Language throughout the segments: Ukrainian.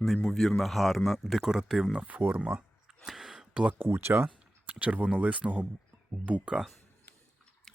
неймовірно гарна декоративна форма. Плакуча червонолисного бука.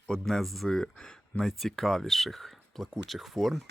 Одне з найцікавіших плакучих форм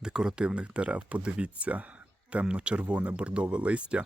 декоративних дерев. Подивіться, темно-червоне бордове листя.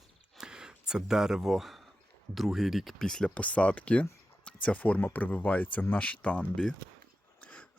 Це дерево другий рік після посадки. Ця форма прививається на штамбі.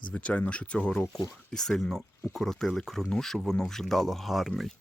Звичайно, що цього року і сильно укоротили крону, щоб воно вже дало гарний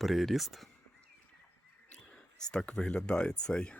приріст. Ось так виглядає цей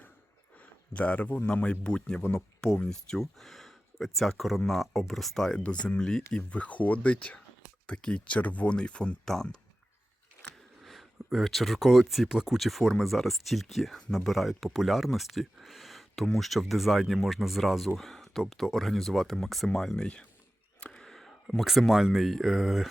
дерево. На майбутнє воно повністю, ця корона обростає до землі і виходить такий червоний фонтан. Е, Черко- ці плакучі форми зараз тільки набирають популярності, тому що в дизайні можна зразу тобто, організувати максимальний, максимальний е,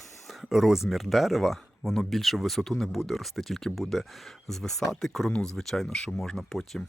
розмір дерева. Воно більше в висоту не буде рости, тільки буде звисати. Крону, звичайно, що можна потім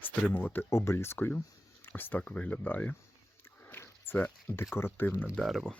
стримувати обрізкою. Ось так виглядає. Це декоративне дерево.